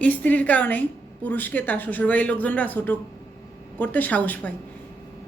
স্ত্রীর কারণেই পুরুষকে তার শ্বশুরবাড়ির লোকজনরা ছোট করতে সাহস পায়।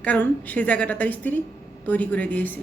কারণ সেই জায়গাটা তার স্ত্রী তৈরি করে দিয়েছে।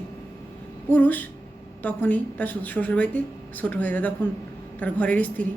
পুরুষ তখনই তার শ্বশুরবাড়িতে ছোট হয়ে যায়, তখন তার ঘরের স্ত্রী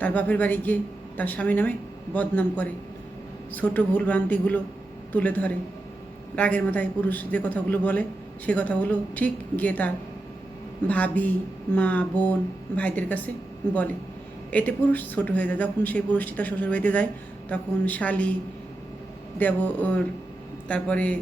তার বাপের বাড়ি গিয়ে তার স্বামী নামে বদনাম করে। ছোট ভুল ভ্রান্তিগুলো তুলে ধরে। রাগের মাথায় পুরুষ যে কথাগুলো বলে, সে কথাগুলো ঠিক গিয়ে তার ভাবি, মা, বোন, ভাইদের কাছে বলে। এতে পুরুষ ছোট হয়ে যায়। যখন সেই পুরুষটি তার শ্বশুরবাড়িতে যায়, তখন শালি দেব ওর তারপরে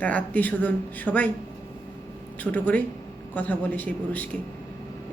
তার আত্মীয় স্বজন সবাই ছোট করে কথা বলে সেই পুরুষকে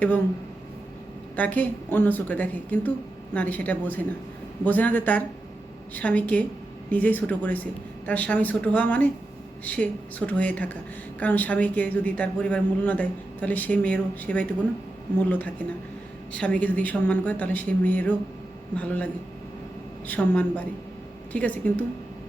এবং তাকে অন্য চোখে দেখে। কিন্তু নারী সেটা বোঝে না। বোঝে না যে তার স্বামীকে নিজেই ছোট করেছে। তার স্বামী ছোট হওয়া মানে সে ছোট হয়ে থাকা। কারণ স্বামীকে যদি তার পরিবার মূল্য না দেয়, তাহলে সেই মেয়েরও সে বাড়িতে কোনো মূল্য থাকে না। স্বামীকে যদি সম্মান করে, তাহলে সেই মেয়েরও ভালো লাগে। সম্মান বাড়ে। ঠিক আছে, কিন্তু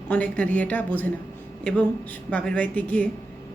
অনেক নারী এটা বোঝে না। এবং বাপের বাড়িতে গিয়ে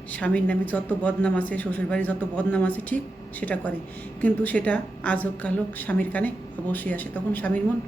স্বামীর নামে যত বদনাম আছে শ্বশুর বাড়ির যত বদনাম আছে, ঠিক সেটা করে। কিন্তু সেটা আজ হোক, কাল হোক, স্বামীর কানে অবশ্যই আসে। তখন স্বামীর মন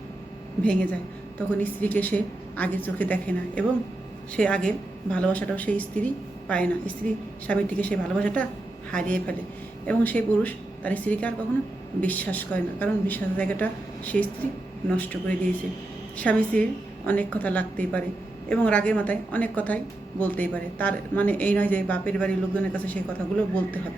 ভেঙে যায়। তখন স্ত্রীকে সে আগের চোখে দেখে না এবং সে আগের ভালোবাসাটাও সেই স্ত্রী পায় না। স্ত্রী স্বামীর থেকে সেই ভালোবাসাটা হারিয়ে ফেলে। এবং সেই পুরুষ তার স্ত্রীকে আর কখনো বিশ্বাস করে না। কারণ বিশ্বাসের জায়গাটা সেই স্ত্রী নষ্ট করে দিয়েছে। স্বামী স্ত্রীর অনেক কথা লাগতেই পারে এবং রাগের মাথায় অনেক কথাই বলতেই পারে। তার মানে এই নয় যে বাপের বাড়ির লোকজনের কাছে সেই কথাগুলো বলতে হবে।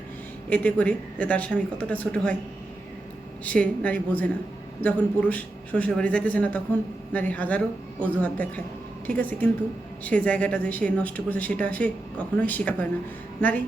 এতে করে যে তার স্বামী কতটা ছোট হয় সে নারী বোঝে না। যখন পুরুষ শ্বশুরবাড়ি যাইতেছে না, তখন নারী হাজারো অজুহাত দেখায়। ঠিক আছে, কিন্তু সে জায়গাটা যে সে নষ্ট করছে, সেটা সে কখনোই স্বীকার করে না। নারী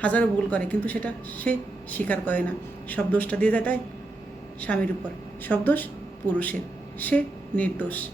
হাজারো ভুল করে, কিন্তু সেটা সে স্বীকার করে না। সব দোষটা দিয়ে দেয় তাই স্বামীর উপর। সব দোষ পুরুষের। সে নির্দোষ।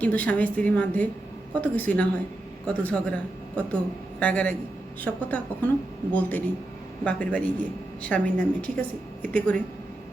কিন্তু স্বামী স্ত্রীর মধ্যে কত কিছুই না হয়। কত ঝগড়া, কত রাগারাগি, সব কথা কখনো বলতে নেই। বাপের বাড়ি গিয়ে স্বামীর নামে, ঠিক আছে? এতে করে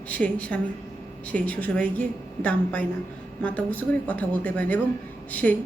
সে স্বামী, সেই শ্বশুরবাড়ি গিয়ে দাম পায় না। মাথা উঁচু করে কথা বলতে পারে না এবং সেই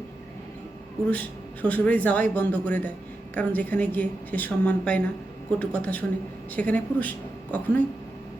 পুরুষ শ্বশুরবাড়ি যাওয়াই বন্ধ করে দেয়। কারণ যেখানে গিয়ে সে সম্মান পায় না, কটু কথা শোনে, সেখানে পুরুষ কখনোই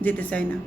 যেতে চায় না।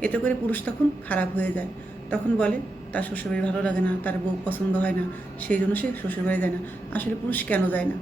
এতে করে পুরুষ তখন খারাপ হয়ে যায়। তখন বলে, তার শ্বশুরবাড়ি ভালো লাগে না, তার বউ পছন্দ হয় না, সেই জন্য সে শ্বশুরবাড়ি যায় না। আসলে পুরুষ কেন যায় না?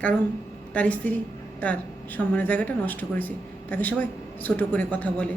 কারণ তার স্ত্রী তার সম্মানের জায়গাটা নষ্ট করেছে। তাকে সবাই ছোট করে কথা বলে,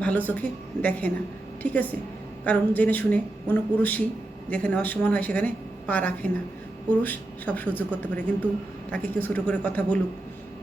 ভালো চোখে দেখে না, ঠিক আছে? কারণ জেনে শুনে কোনো পুরুষই যেখানে অসম্মান হয় সেখানে পা রাখে না। পুরুষ সব সহ্য করতে পারে, কিন্তু তাকে কেউ ছোটো করে কথা বলুক,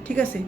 ঠিক আছে?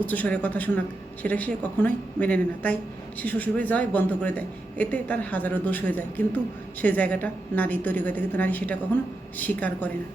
উচ্চস্বরে কথা শোনাক, সেটা সে কখনোই মেনে নেয় না। তাই সে শ্বশুরবাড়ি যাওয়াই বন্ধ করে দেয়। এতে তার হাজারো দোষ হয়ে যায়, কিন্তু সে জায়গাটা নারী তৈরি করে কিন্তু নারী সেটা কখনো স্বীকার করে না।